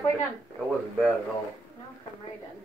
halfway done. It wasn't bad at all. No, come right in.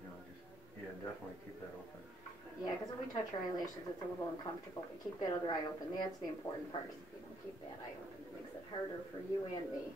You know, just, yeah, definitely keep that open. Yeah, because if we touch our eyelashes, it's a little uncomfortable. But keep that other eye open. That's the important part. 'cause If you don't keep that eye open, it makes it harder for you and me.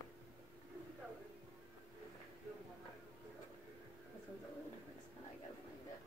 This one's a little different spot. I gotta find it.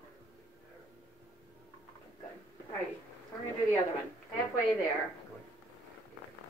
Good. Alright, so we're gonna do the other one. Halfway there.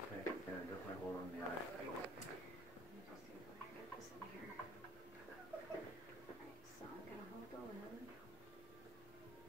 Okay, yeah, definitely hold on the eye. Let me just see if I can get this in here. Alright, so I'm gonna hold the lid.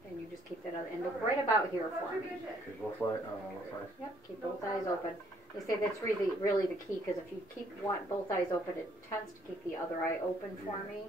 And you just keep that other, and look right about here for me. Okay, both eye, uh, both eyes. Yep, keep both eyes open. They say that's really, really the key, because if you keep one, both eyes open, it tends to keep the other eye open for me.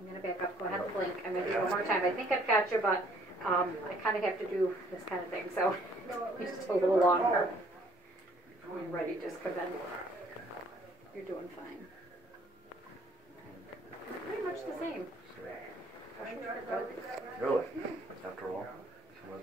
I'm gonna back up, go ahead and blink, I'm gonna do it one more time. I think I've got you, but, um, I kinda have to do this kind of thing, so it's just a little longer. You're ready, just come in. You're doing fine. Pretty much the same. Pressures are good. Really? After all? She was,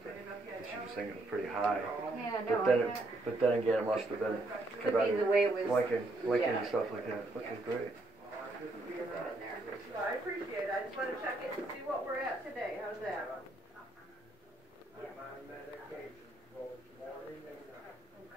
she was thinking it was pretty high. Yeah, no, But then, I, it, but then again, it must have been could be the way it was. blinking, blinking yeah. and stuff like that, which is great. You're good in there. So I appreciate it. I just wanna check it and see what we're at today. How's that?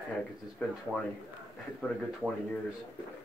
Yeah, 'cause it's been twenty, it's been a good twenty years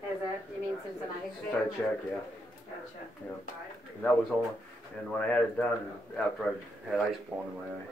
Is that, you mean since an eye since I exam? checked, yeah, Gotcha. yeah. And that was only, and when I had it done, after I had ice blown in my eye.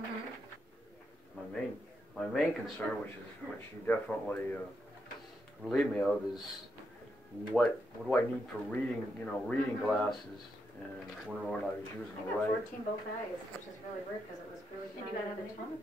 Mhm. My main, my main concern, which is, which you definitely, uh, relieve me of, is what, what do I need for reading, you know, reading glasses? And when or not I was using I the got right. fourteen both eyes, which is really weird, cause it was really. And you got with it the on.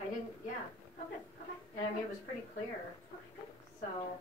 I didn't, yeah, Okay, okay, and I mean, it was pretty clear, okay, good. so.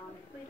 Um, Wait,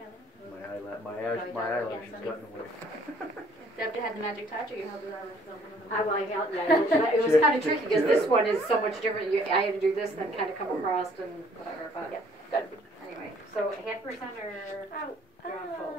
My eyelash, my eyelash, my eyelashes got in the way. Deb had the magic touch, or you held it on with the I, well, I held, yeah, it was- it was kinda tricky, cause this one is so much different, you, I had to do this and then kinda come across and whatever, but. Yeah, good. Anyway, so half percent or, Oh, You're on full.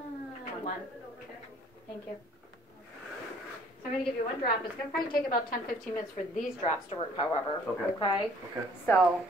uh, one. Thank you. so I'm gonna give you one drop, it's gonna probably take about 10, 15 minutes for these drops to work, however, Okay. okay? Okay. So,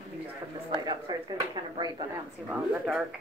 let me just put this light up, sorry, it's gonna be kinda bright, but I don't see well in the dark.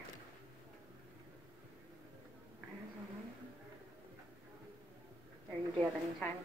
There, you do have any time?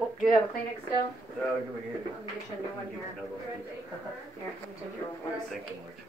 Oh, do you have a Kleenex still? Give me, give me. Let me get you a new one here. Here, let me take your old you one. thinking, Rich?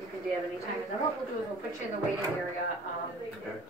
You can do you have any time, and then what we'll do is we'll put you in the waiting area, um, Okay.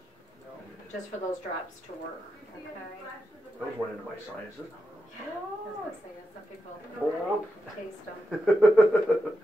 just for those drops to work, okay? Those went into my sinuses. I was gonna say that, some people Oh. taste them,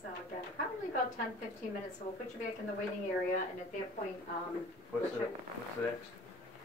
So again, probably about 10, 15 minutes, so we'll put you back in the waiting area, and at that point, um, What's the, what's the next?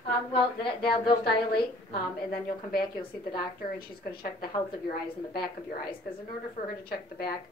Um, well, th- they'll, they'll dilate, um, and then you'll come back, you'll see the doctor, and she's gonna check the health of your eyes and the back of your eyes, because in order for her to check the back,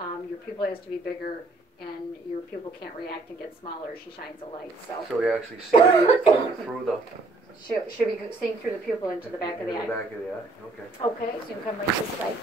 um, your pupil has to be bigger, and your pupil can't react and get smaller, she shines a light, so. So you actually see it through the, She'll, she'll be seeing through the pupil into the back of the into eye. back of the eye, okay. Okay, so you can come right this way.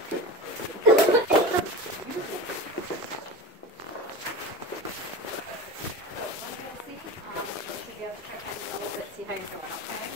See how you're doing, okay?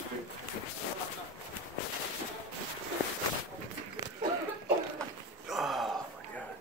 Oh, my God.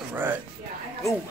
All right. Ooh.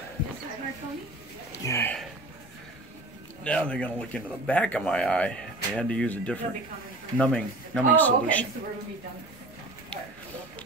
Yeah. Now they're gonna look into the back of my eye. They had to use a different numbing, numbing Oh, okay, solution. so we're be done.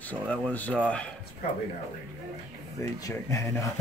So that was, uh, It's probably not radioactive. they checked, I know.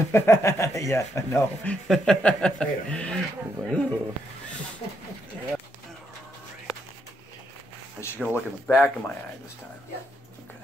Yeah, I know. Ooh. Yeah. And she's gonna look in the back of my eye this time. Yep. Okay.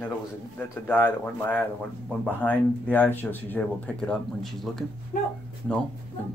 Now, there was a, that's a dye that went in my eye, that went, went behind the eye, so she's able to pick it up when she's looking? No, No?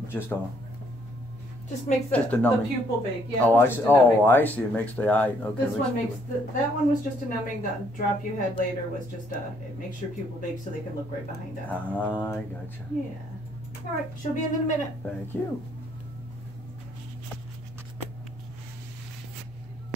Just a, just makes the, Just a the pupil big, yeah. oh, I see, oh, I see, it makes the eye, okay. This one makes, the, that one was just a numbing, the drop you had later was just a, it makes your pupil big so they can look right behind it. Ah, I gotcha. Yeah. All right, she'll be in in a minute. Thank you.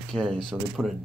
Okay, so they put a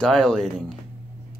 dilating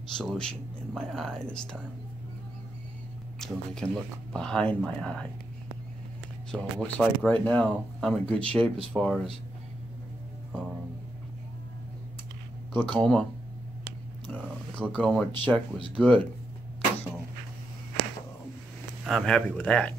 solution in my eye this time. So they can look behind my eye. So it looks like right now I'm in good shape as far as um, glaucoma. Uh, the glaucoma check was good, so um, I'm happy with that.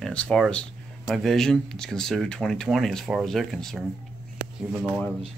And as far as my vision, it's considered 20/20 as far as they're concerned. Even though I was,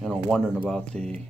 you know, wondering about the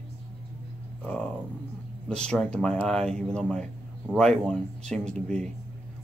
um, the strength of my eye, even though my right one seems to be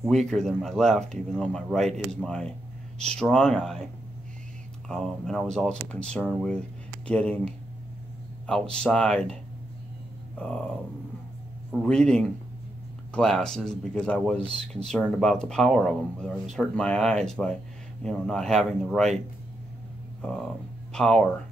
weaker than my left, even though my right is my strong eye. Um, and I was also concerned with getting outside um, reading glasses because I was concerned about the power of them. Whether I was hurting my eyes by, you know, not having the right um, power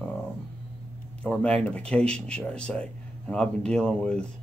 um, or magnification, should I say. And I've been dealing with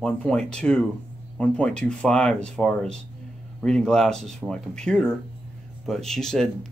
1.2, 1.25 as far as reading glasses for my computer, but she said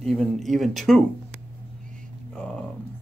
even even two um,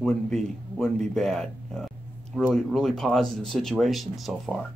wouldn't be wouldn't be bad. Uh, really really positive situation so far.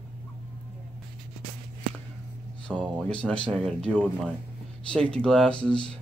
So I guess the next thing I got to deal with my safety glasses,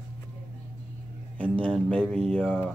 and then maybe uh,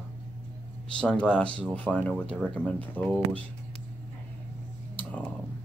sunglasses. We'll find out what they recommend for those. Um,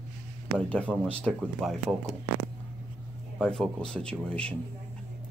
but I definitely want to stick with the bifocal bifocal situation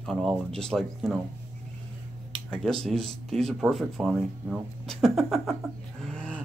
on all of them. Just like you know, I guess these these are perfect for me. You know,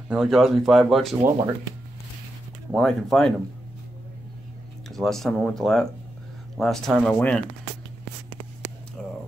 they only cost me five bucks at Walmart when I can find them. Because the last time I went, the last last time I went, uh,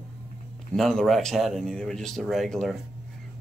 none of the racks had any. They were just the regular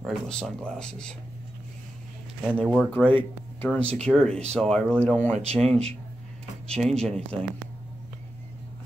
regular sunglasses, and they work great during security. So I really don't want to change change anything.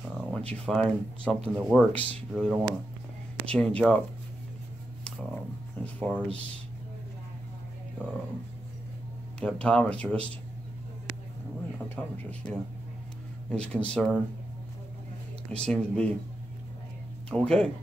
Uh, once you find something that works, you really don't want to change up um, as far as um, the optometrist, optometrist, yeah, is concerned. He seems to be okay.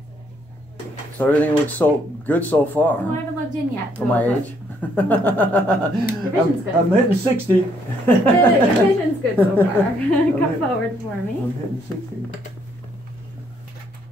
So everything looks so good so far. Oh, I haven't logged in yet. For my so- age. vision's I'm, good. I'm hitting 60. Your vision's good so far. I'm Come hit- forward for me. I'm hitting 60.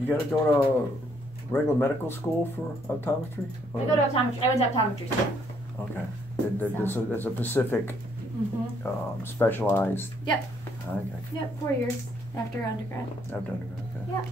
You gotta go to regular medical school for optometry? I go to optometry. I went to optometry school. Okay. It- it- It's a, it's a Pacific Mm-hmm. um, specialized. Yep. I got you. Yep. Four years after undergrad. I've done it. Okay. Yep.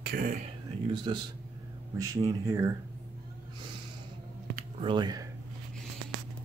Okay, Use this machine here. Really,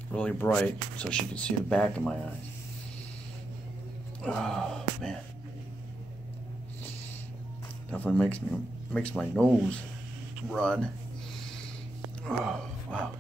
really bright, so she can see the back of my eyes. Oh man, definitely makes me makes my nose run. Oh wow.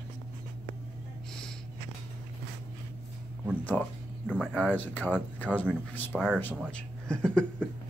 Wouldn't thought that my eyes had caused, cause me to perspire so much.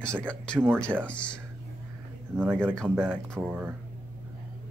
Guess I got two more tests. And then I gotta come back for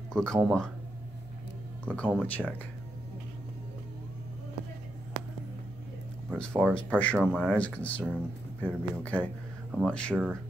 glaucoma glaucoma check. But as far as pressure on my eyes is concerned, appear to be okay. I'm not sure.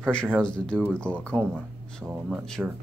Pressure has to do with glaucoma, so I'm not sure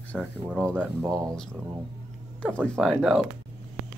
exactly what all that involves, but we'll definitely find out.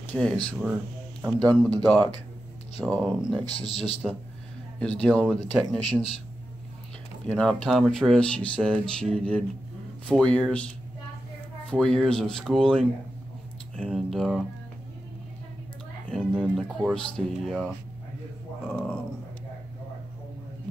Okay, so we're I'm done with the doc. So next is just the is dealing with the technicians. Being an optometrist, she said she did four years, four years of schooling, and uh, and then of course the uh, um,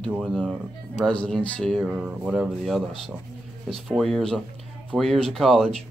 doing the residency or whatever the other. So it's four years of four years of college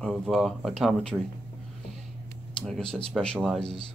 of uh, optometry. Like I said, specializes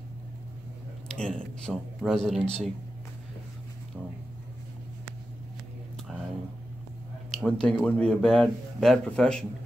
in it. So residency. So I wouldn't think it wouldn't be a bad bad profession.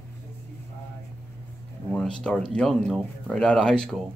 You want to start young though, right out of high school.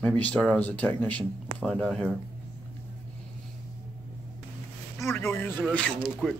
Maybe you start out as a technician. We'll find out here. I'm gonna go use the restroom real quick.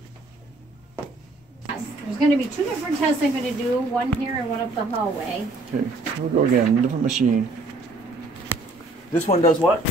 There's gonna be two different tests I'm gonna do, one here and one up the hallway. Okay, we'll go again. Different machine. This one does what?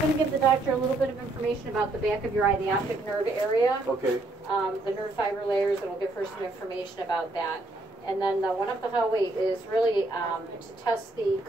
This is gonna check, it's gonna give the doctor a little bit of information about the back of your eye, the optic nerve area. Okay. um, the nerve fiber layers, it'll give her some information about that. And then the one up the hallway is really um, to test the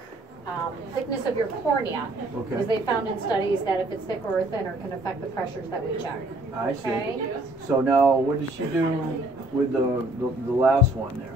um, thickness of your cornea. Because they found in studies that if it's thicker or thinner can affect the pressures that we check. I see. Okay? So now, what did she do with the, the, the last one there?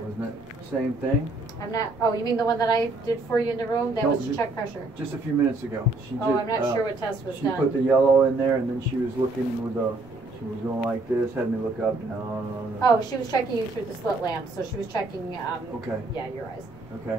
Wasn't it the same thing? I'm not, oh, you mean the one that I did for you in the room? That No, was to ju- check pressure? Just a few minutes ago. She Oh, did, I'm not uh, sure what test was She put the yellow in there and then she was looking with the, she was going like this, had me look up, down. Oh, she was checking you through the slit lamp, so she was checking, um, Okay, yeah, your eyes. okay.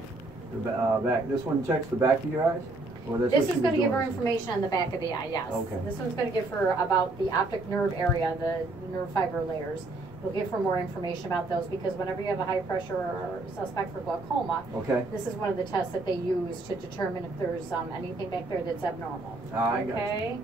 The, ba- uh, back, this one checks the back of your eyes? Or that's what This she is was gonna give her doing? information on the back of the eye, yes. Okay. This one's gonna give her about the optic nerve area, the nerve fiber layers. It'll give her more information about those, because whenever you have a high pressure or suspect for glaucoma, Okay, this is one of the tests that they use to determine if there's, um, anything back there that's abnormal. Ah, I got you. Okay?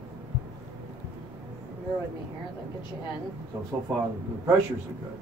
You're with me here, let me get you in, so, so far, the pressures are good.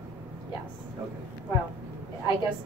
yes. Okay. Well, I guess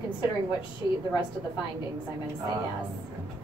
considering what she, the rest of the findings, I'm gonna say Ah, yes. okay.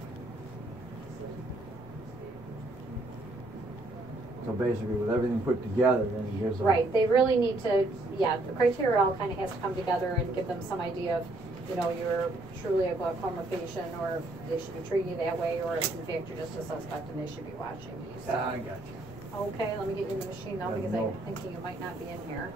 So basically, with everything put together, then it gives them. Right, they really need to, yeah, the criteria all kind of has to come together and give them some idea of, you know, you're truly a glaucoma patient, or if they should be treating you that way, or if in fact you're just a suspect and they should be watching you, Ah, I got you. Okay, let me get you in the machine now, Yeah, because no. I'm thinking you might not be in here.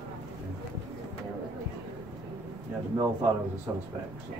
Bear with me. Yeah, the mill thought I was a suspect, so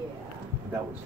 Yeah, that was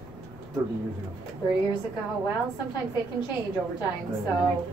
thirty years ago. thirty years ago, well, sometimes they can change over time, so,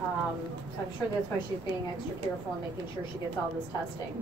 um, so I'm sure that's why she's being extra careful and making sure she gets all this testing.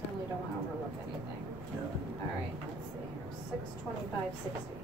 Certainly don't want to overlook anything. Yeah. All right, let's see here, six twenty-five sixty.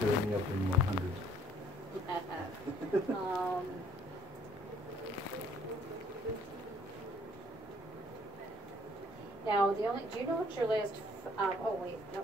Tearing me up in one hundreds. Um. Now, the only, do you know what your last, um, oh wait, no,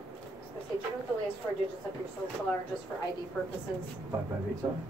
I say, do you know what the last four digits of your social are, just for ID purposes? Five, five, eight, seven?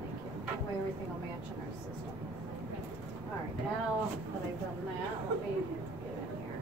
Thank you. That way everything will match in our system. All right, now that I've done that, let me get in here.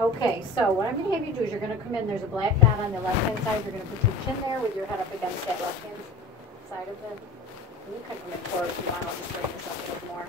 Okay, so what I'm gonna have you do is you're gonna come in, there's a black dot on the left-hand side, you're gonna put your chin there with your head up against that left-hand side of the, you can come in forward if you want, I'll just bring this up a little more.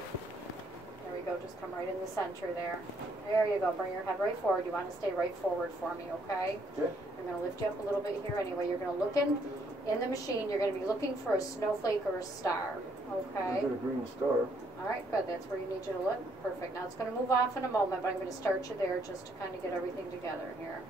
We go, just come right in the center there. There you go, bring your head right forward, you wanna stay right forward for me, okay? Okay. I'm gonna lift you up a little bit here anyway, you're gonna look in, in the machine, you're gonna be looking for a snowflake or a star, okay? I got a green star. All right, good, that's where you need you to look, perfect. Now, it's gonna move off in a moment, but I'm gonna start you there just to kind of get everything together here.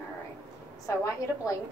All right, so I want you to blink.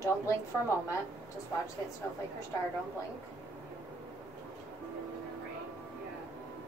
Don't blink for a moment, just watch that snowflake or star, don't blink.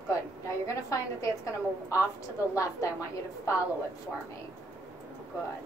Good, now you're gonna find that that's gonna move off to the left, I want you to follow it for me. Good,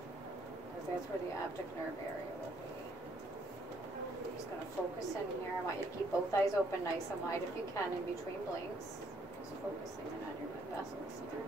because that's where the optic nerve area will be. Just gonna focus in here. I want you to keep both eyes open nice and wide if you can in between blinks. Just focusing in on your blood vessels here.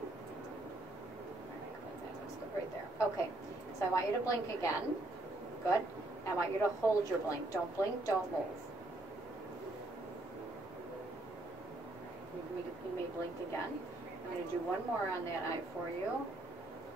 Right there. Okay, so I want you to blink again. Good. I want you to hold your blink. Don't blink, don't move. You may, you may blink again. I'm gonna do one more on that eye for you.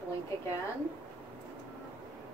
Blink again.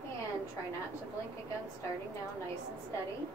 And try not to blink again, starting now, nice and steady.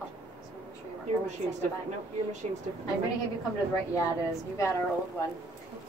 Oh, just wanna make sure you weren't Your going machine's saying goodbye. different, nope, your machine's different. I'm gonna have you come to the right, yeah, it is, you got our old one.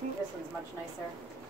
This one's much nicer.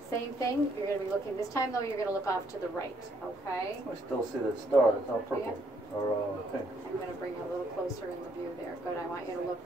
Same thing, you're gonna be looking, this time though, you're gonna look off to the right, okay? I still see that star, it's not oh, purple, or, uh, pink. I'm gonna bring you a little closer in the view there, good, I want you to look,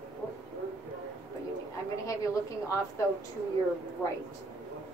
but you, I'm gonna have you looking off though to your right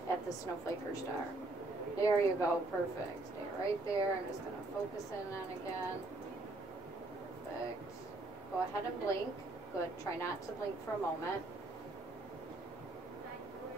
at the snowflake or star. There you go, perfect, stay right there, I'm just gonna focus in on again. Perfect, go ahead and blink, good, try not to blink for a moment.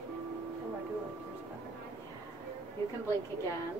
Oh, I do like yours better. You can blink again.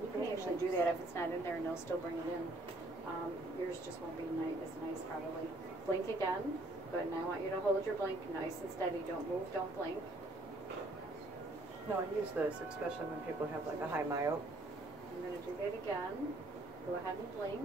You can actually do that if it's not in there and they'll still bring it in. Um, yours just won't be nice, as nice probably. Blink again. Good, and I want you to hold your blink nice and steady. Don't move, don't blink. No, I use this, especially when people have like a high myope. I'm gonna do that again. Go ahead and blink.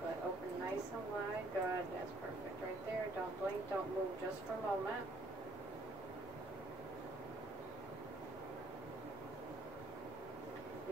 Good, open nice and wide. Good, that's perfect right there. Don't blink, don't move just for a moment.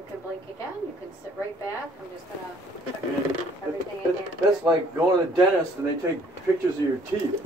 You can blink again, you can sit right back, I'm just gonna tuck everything in there. That's, like going to the dentist and they take pictures of your teeth.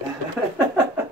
Not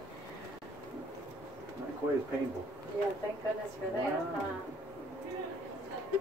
quite as painful. Yeah, thank goodness for that, Wow.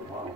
Wow.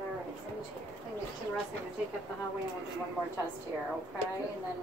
Alright, so we take, clean it to rest, I'm gonna take up the highway and we'll do one more test here, okay? And then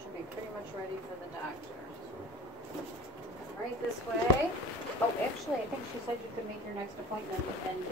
should be pretty much ready for the doctor. Right this way. Oh, actually, I think she said you could make your next appointment and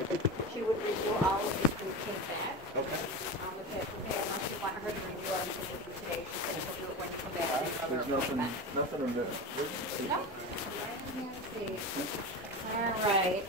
she would review all of this when you came back. Okay. Um, if okay, unless you want her to review everything with you today, she said she'll do it when you come back. for There's nothing, nothing in there. No. All right.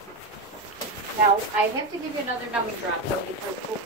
Now, I have to give you another numbing drop though, because. oh,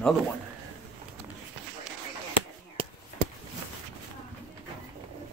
Another one.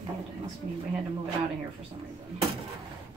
We had to- Must be, we had to move it out of here for some reason.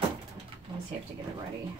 I just have to get it ready.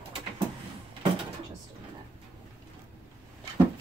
Just a minute.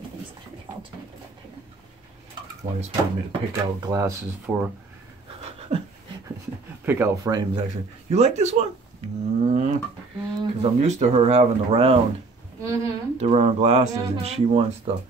Everything's all taken up here. One just wanted me to pick out glasses for, pick out frames actually. You like this one? Because I'm used to her having the round, Mm-hmm. the round glasses, and she wants the, she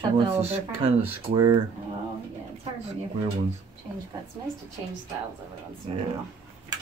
Something wants the kind of the square, Oh, yeah, it's hard when you square ones. change, but it's nice to change styles every once in a while. Yeah.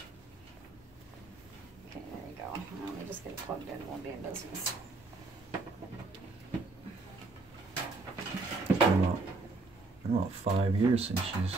Okay, there you go. Now Let me just get it plugged in, we'll be in business. It's been about, been about five years since she's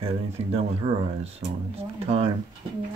had anything done with her eyes, so Wow. it's time. Yeah.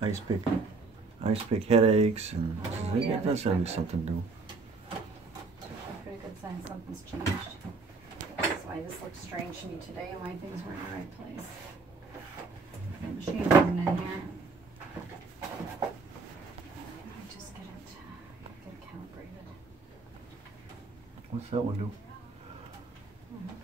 Ice pick, ice pick headaches, and Oh, yeah, it that's does have good. something to do. Pretty good sign something's changed. That's why this looks strange to me today and why things weren't in the right place. The Machine isn't in here. Let me Just get it, get it calibrated. What's that one do?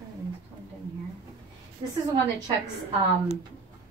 Everything's plugged in here. This is the one that checks, um,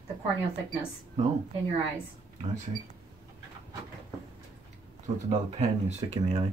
the corneal thickness No, in your eyes. I see. So it's another pen you stick in the eye.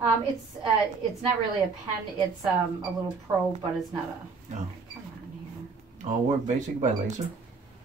Um, it's, uh, it's not really a pen, it's, um, a little probe, but it's not a, Oh. come on here. Oh, work basically by laser?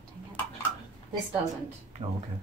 Dang it. This doesn't. Oh, okay.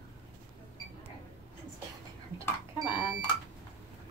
This is giving me a hard time. Come on.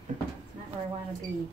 It's not where I wanna be.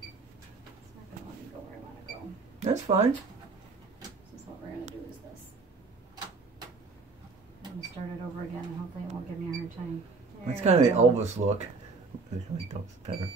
It's not let me go where I wanna go. That's fine. This is what we're gonna do is this. I'm gonna start it over again and hopefully it won't give me a hard time. That's kind of the. Elvis look. I like those better.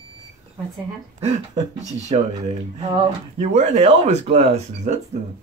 What's that? she showed me that. Oh, You're wearing the Elvis glasses. That's the.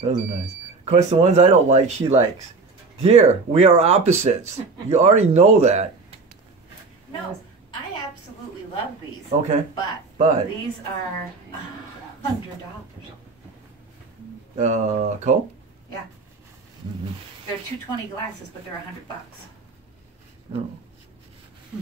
Those are nice. Of course, the ones I don't like, she likes. Here, we are opposites. You already know that. No, I absolutely love these, Okay, but but these are hundred dollars. uh, Cole. Yeah. Mhm. They're two twenty glasses, but they're a hundred bucks. Oh,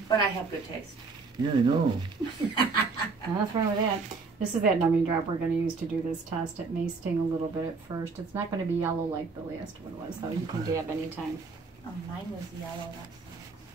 But I have good taste. yeah, I know. Nothing wrong with that. This is that numbing drop we're gonna use to do this test. It may sting a little bit at first. It's not gonna be yellow like the last one was, though. You can dab anytime. Oh, mine was yellow.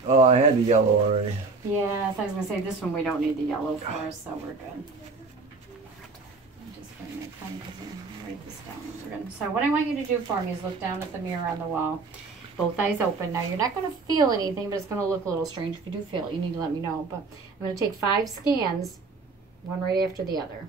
Oh, I had the yellow already. Yeah, so I was gonna say, this one we don't need the yellow for, ah. so we're good. I'm just gonna make fun, because I'm gonna write this down. We're gonna- So what I want you to do for me is look down at the mirror on the wall, both eyes open. Now, you're not gonna feel anything, but it's gonna look a little strange. If you do feel it, you need to let me know. But I'm gonna take five scans, one right after the other.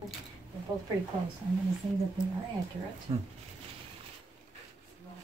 They're both pretty close, I'm gonna say that they are accurate. Hmm.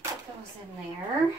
Put those in there.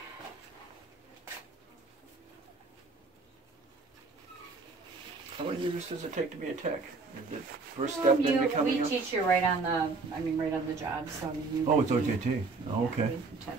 How many years does it take to be a tech? It first step in you- becoming We a? teach you right on the, I mean, right on the job, so you. Oh, it's we- OJT. Oh, yeah, okay. We te-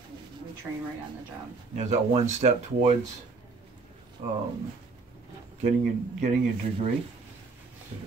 we train right on the job. Is that one step towards um, getting your getting your degree?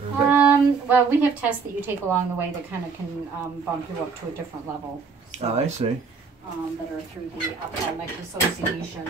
Or is that- Um, well, we have tests that you take along the way that kind of can, um, bump you up to a different level. So, Ah, I see. Um, that are through the Ophthalmic Association.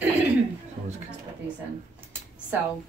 So it's Just put these in. So,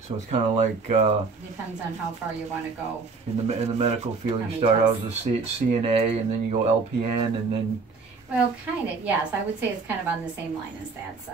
So it's kind of like uh, Depends on how far you wanna go. in the in the medical field, you start out as a C, CNA, and then you go LPN, and then Well, kinda, yes, I would say it's kind of on the same line as that, so.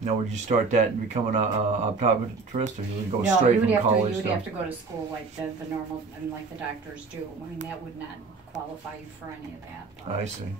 you know, would you start that and become an uh, optometrist, or you would go No, straight you would from have to, college? you would to- have to go to school like the, the normal, and like the doctors do. I mean, that would not qualify you for any of that. but I see.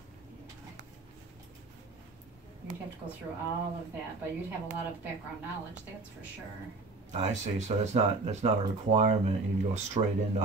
You'd have to go through all of that, but you'd have a lot of background knowledge, that's for sure. I see. So that's not that's not a requirement. You go straight into.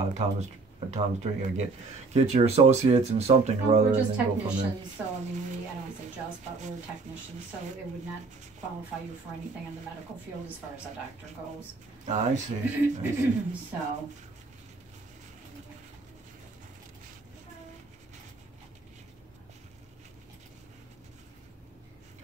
Optometry. You gotta get get your associates and something or Well, other, we're just technicians, so I mean, we, I don't say just, but we're technicians, so it would not qualify you for anything in the medical field as far as a doctor goes. I see. I see. So,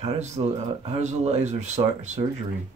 How does the uh, how does the laser sur- surgery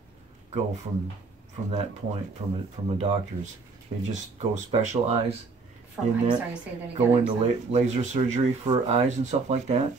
go from from that point from a, from a doctor's? They just go specialize, from, In I'm that, sorry, say that again. go into la- laser surgery for eyes and stuff like that.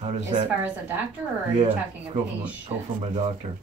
How does As that? far as a doctor, or are you yeah, talking a go from patient? a, go from a doctor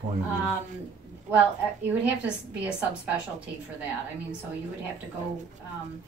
point of view. Um, well, uh, you would have to be a subspecialty for that. I mean, so you would have to go, um,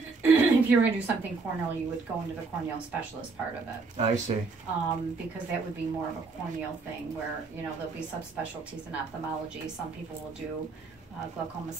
if you were gonna do something corneal, you would go into the corneal specialist part of it. I see. Um, because that would be more of a corneal thing where, you know, there'll be subspecialties in ophthalmology. Some people will do uh, glaucoma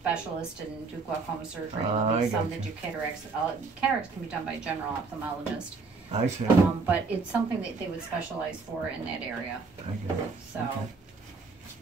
specialist and do glaucoma surgery. There'll be I some that do cataracts. Uh, cataracts can be done by a general ophthalmologist. I see. Um, but it's something that they would specialize for in that area. I get it. So, Okay.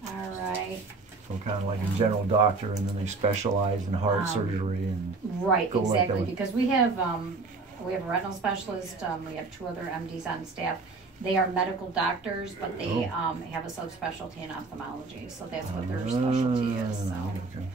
all right. So kind of like a general doctor, and then they specialize in heart Um, surgery and. Right, Go like exactly, because we have, um, we have a retinal specialist, um, we have two other MDs on staff. They are medical doctors, but they, Oh. um, have a subspecialty in ophthalmology, so that's what their specialty is, so, Ah, okay.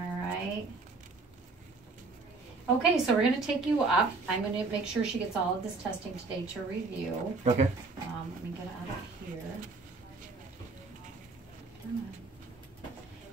alright. Okay, so we're gonna take you up, I'm gonna make sure she gets all of this testing today to review. Okay. Um, let me get out of here.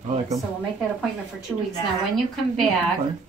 I like 'em. So we'll make that appointment for two weeks. Now, when you come back, Fine.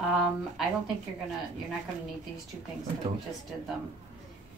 um, I don't think you're gonna, you're not gonna need these two things, Like because we those. just did them.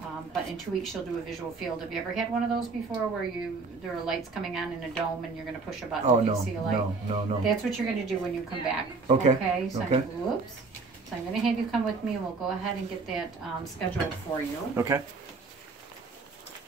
Um, but in two weeks, she'll do a visual field. Have you ever had one of those before, where you, there are lights coming on in a dome and you're gonna push a button Oh and you no, see a light? no, no, no. That's what you're gonna do when you come back. Okay, Okay, so, okay. I'm- whoops. So I'm gonna have you come with me, and we'll go ahead and get that, um, scheduled for you. Okay.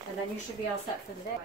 And then you should be all set for the day.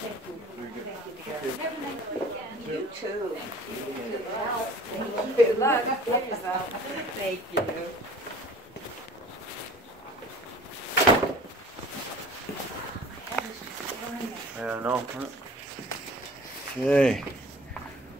Thank you. Thank you. Have a nice weekend. You too. Good luck. Thank you. Yeah, no. Okay.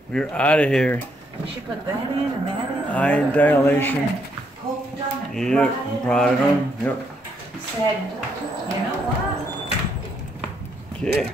We're out of here. She put that in and that in. Eye dilation. Yep, I'm proud them. Yep. Said, you know what? Okay.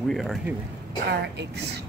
We are here. Are extremely dry.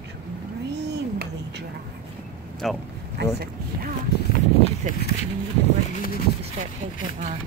Oh, I said, yeah. She said, you need to, you need to start taking uh,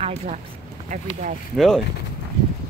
eye drops every day, Really?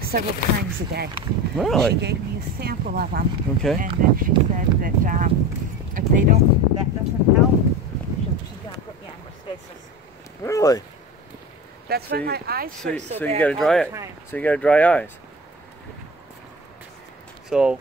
several times a day. Really? She gave me a sample of them, Okay. and then she said that um, if they don't, that doesn't help, she- she's gonna put me on Restasis. Really? That's So why you- my eyes so so, so you gotta all dry it. So you got to dry eyes. So,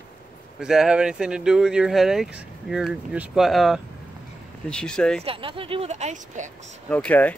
does that have anything to do with your headaches? Your your spot? Uh, did she say? It's got nothing to do with the ice picks, Okay.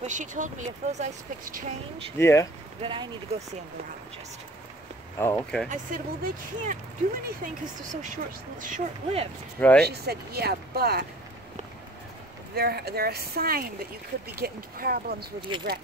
but she told me if those ice picks change, Yeah. then I need to go see a neurologist. Oh, okay. I said, well, they can't do anything because they're so short, short-lived. Right. She said, yeah, but they're they're a sign that you could be getting problems with your retina.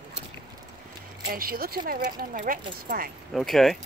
And she looked at my retina, and my retina's fine. Okay.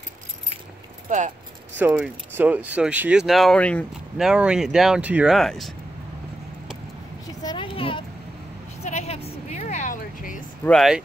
But So so so she is narrowing narrowing it down to your eyes. she said I have, she said I have severe allergies, Right.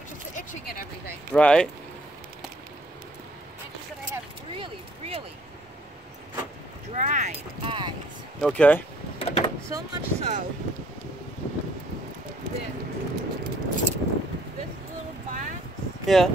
which is the itching and everything. Right. And she said I have really, really dry eyes. Okay. So much so that this little box Yeah.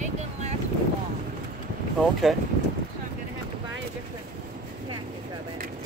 ain't gonna last for long. Okay.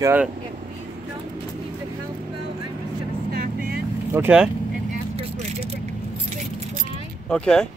Got it. If don't need the I'm just going to stop in. Okay. And ask her for a different. Okay.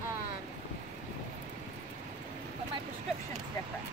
Um, but my prescription's different.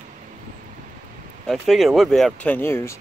I figured it would be after 10 years.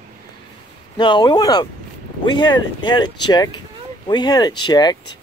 No, we want to, we had, had it checked. We had it checked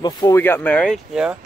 before we got married, yeah.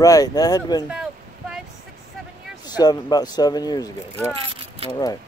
Right. That had been about five, six, seven years ago. seven about seven years ago. Yeah. Um, All right.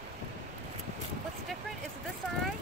what's different is this eye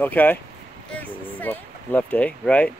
Okay. is the same, Left, left A. Right.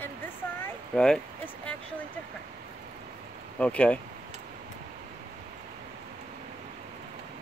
and this eye Right. is actually different. Okay.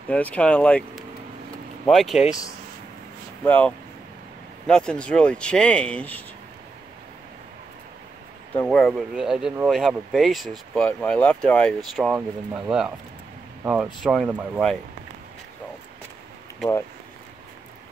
Yeah, it's kind of like my case. Well, nothing's really changed. Don't worry, but I didn't really have a basis. But my left eye is stronger than my left. Oh, it's stronger than my right. So, but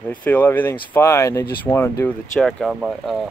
they feel everything's fine. They just want to do the check on my, uh,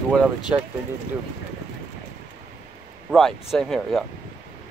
do whatever check they need to do. Right, same here. Yeah.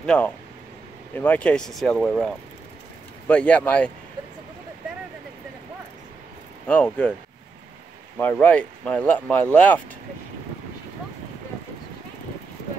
No. In my case, it's the other way around. But yet my But it's a little bit better than it, than it was. oh, good. My right, my left, my left. Because she, she told me that it's changed, but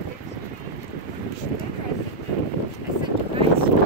it's changed. I said, I said,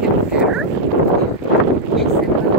get better? He said, well,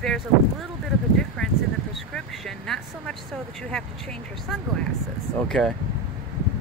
there's a little bit of a difference in the prescription, not so much so that you have to change your sunglasses, Okay.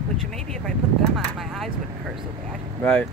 which maybe if I put them on, my eyes wouldn't hurt so bad. Right.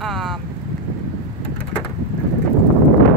Um,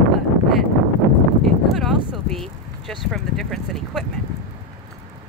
but it, it could also be just from the difference in equipment.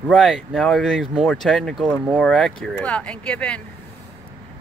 Right. Now everything's more technical and more accurate. Well, and given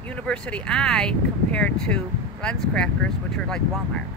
University Eye compared to LensCrafters, which are like Walmart,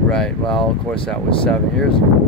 right. Well, of course that was seven years ago.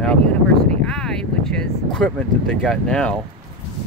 They don't have and the University Eye, which is, equipment that they got now.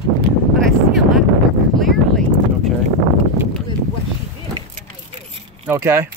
but I see a lot more clearly Okay. with what she did than I do. Okay.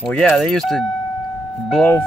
Well, yeah, they used to blow.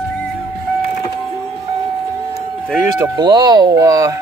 They used to blow. Uh,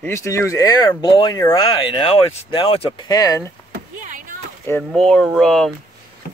they used to use air and blow in your eye. Now it's now it's a pen Yeah, I know. and more. Um,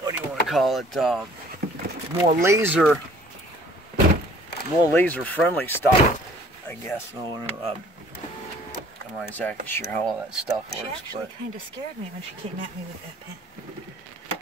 what do you want to call it? Um, more laser. More laser friendly stuff, I guess. So, um, I'm not exactly sure how all that stuff She works, actually but. kind of scared me when she came at me with that pen.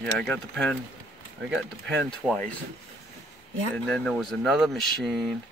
Yeah, I got the pen. I got the pen twice, Yeah. and then there was another machine.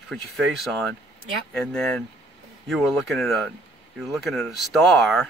You put your face on. Yep. And then you were looking at a you were looking at a star,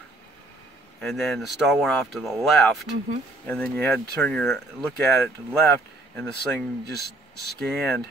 and then the star went off to the left, Mm-hmm. and then you had to turn your look at it to the left, and this thing just scanned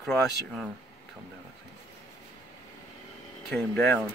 across your. Oh, come down, I think. Came down,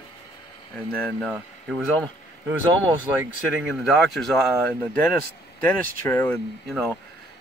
and then uh, it was almost it was almost like sitting in the doctor's uh, in the dentist dentist chair with you know,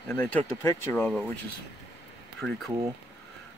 and they took the picture of it, which is pretty cool.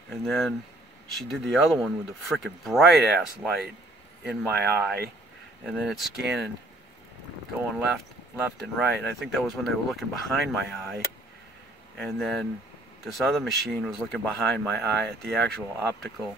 And then she did the other one with the frickin' bright ass light in my eye, and then it's scanning, going left, left and right. And I think that was when they were looking behind my eye, and then this other machine was looking behind my eye at the actual optical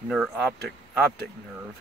nerve, optic, optic nerve.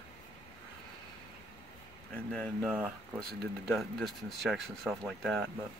And then, uh, of course, they did the distance checks and stuff like that. But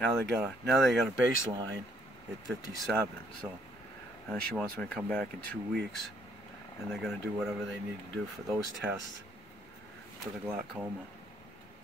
now they got a now they got a baseline at 57. So now she wants me to come back in two weeks, and they're going to do whatever they need to do for those tests for the glaucoma.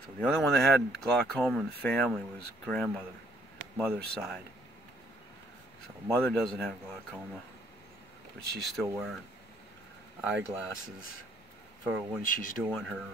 So the only one that had glaucoma in the family was grandmother, mother's side. So mother doesn't have glaucoma, but she's still wearing eyeglasses for when she's doing her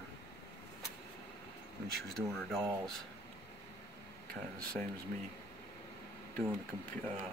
when she was doing her dolls. Kind of the same as me doing the uh,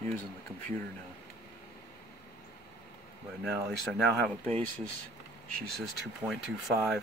using the computer now. But now, at least I now have a basis. She says 2.25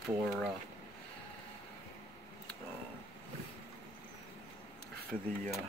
for uh, uh, for the uh,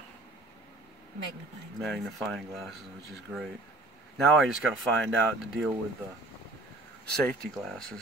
Magnifying. magnifying glasses, which is great. Now I just got to find out to deal with the safety glasses.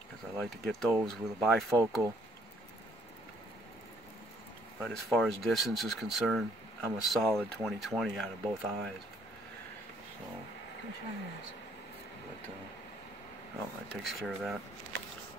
Because I like to get those with a bifocal. But as far as distance is concerned, I'm a solid 20/20 out of both eyes. So, Which one is? but uh, oh, that takes care of that.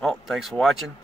Well, thanks for watching.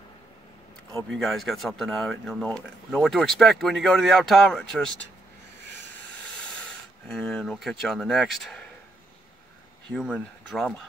hope you guys got something out of it. You'll know know what to expect when you go to the optometrist. And we'll catch you on the next human drama.